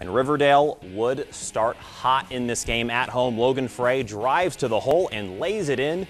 And Riverdale would start hot in this game at home. Logan Frey drives to the hole and lays it in.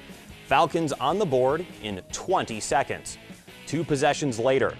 Falcons on the board in 20 seconds. Two possessions later,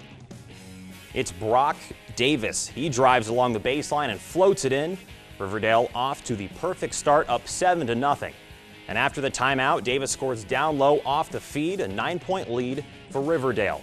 it's Brock Davis. He drives along the baseline and floats it in. Riverdale off to the perfect start, up 7 to nothing. And after the timeout, Davis scores down low off the feed, a nine point lead for Riverdale.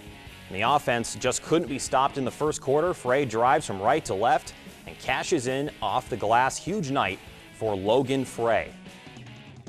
And the offense just couldn't be stopped in the first quarter. Frey drives from right to left and cashes in off the glass. Huge night for Logan Frey.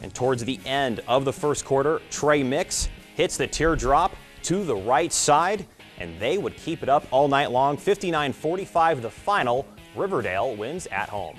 And towards the end of the first quarter, Trey Mix hits the teardrop to the right side, and they would keep it up all night long. 59 45 the final. Riverdale wins at home.